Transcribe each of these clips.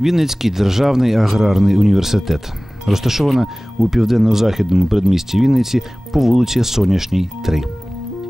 Вінницький державний аграрний університет розташована у південно-західному передмісті Вінниці по вулиці Соняшній, 3.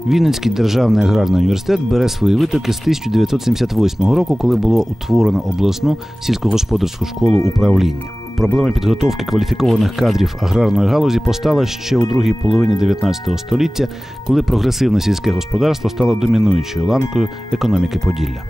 Вінницький державний аграрний університет бере свої витоки з 1978 року, коли було утворено обласну сільськогосподарську школу управління. Проблема підготовки кваліфікованих кадрів аграрної галузі постала ще у другій половині 19 століття, коли прогресивне сільське господарство стало домінуючою ланкою економіки Поділля.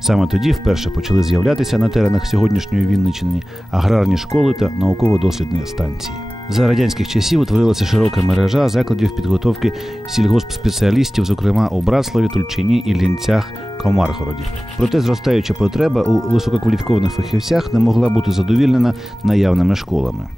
Саме тоді вперше почали з'являтися на теренах сьогоднішньої Вінниччини аграрні школи та науково-дослідні станції. За радянських часів утворилася широка мережа закладів підготовки сільгоспспеціалістів, зокрема у Братславі, Тульчині і Лінцях Комаргороді. Проте зростаюча потреба у висококваліфікованих фахівцях не могла бути задовільнена наявними школами.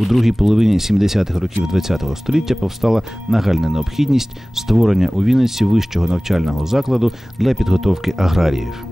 У другій половині 70-х років ХХ століття повстала нагальна необхідність створення у Вінниці вищого навчального закладу для підготовки аграріїв.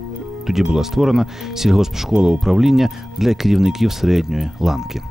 Тоді була створена сільгоспшкола управління для керівників середньої ланки.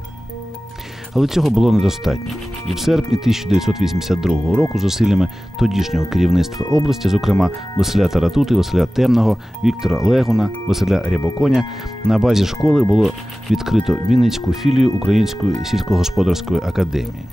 Але цього було недостатньо. І в серпні 1982 року зусиллями тодішнього керівництва області, зокрема Василя Таратути, Василя Темного, Віктора Легуна, Василя Рябоконя, на базі школи було відкрито Вінницьку філію Української сільськогосподарської академії.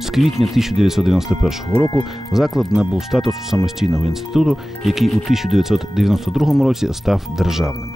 З квітня 1991 року заклад набув статусу самостійного інституту, який у 1992 році став державним.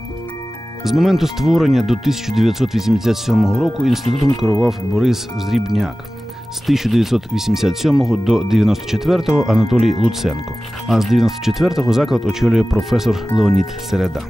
З моменту створення до 1987 року інститутом керував Борис Зрібняк. З 1987 до 94 Анатолій Луценко. А з 94-го заклад очолює професор Леонід Середа.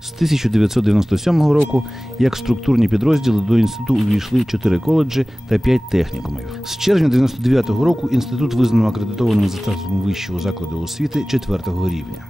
З 1997 року як структурні підрозділи до інституту увійшли 4 коледжі та 5 технікумів. З червня 99-го року інститут визнано акредитованим за статусом вищого закладу освіти 4-го рівня.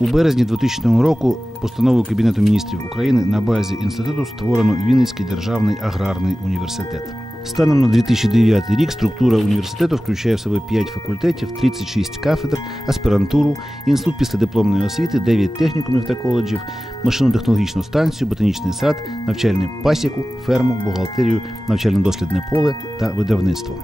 У березні 2000 року постановою Кабінету міністрів України на базі інституту створено Вінницький державний аграрний університет. Станом на 2009 рік структура університету включає в себе 5 факультетів, 36 кафедр, аспірантуру, інститут післядипломної освіти, 9 технікумів та коледжів, машинно-технологічну станцію, ботанічний сад, навчальну пасіку, ферму, бухгалтерію, навчально-дослідне поле та видавництво.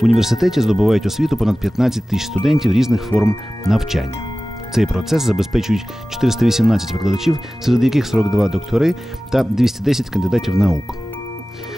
В університеті здобувають освіту понад 15 тисяч студентів різних форм навчання. Цей процес забезпечують 418 викладачів, серед яких 42 доктори та 210 кандидатів наук.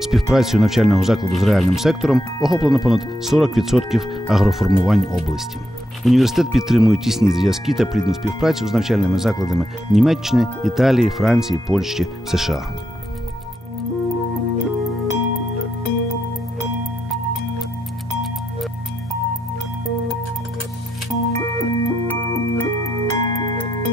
Співпрацею навчального закладу з реальним сектором охоплено понад 40% агроформувань області. Університет підтримує тісні зв'язки та плідну співпрацю з навчальними закладами Німеччини, Італії, Франції, Польщі, США.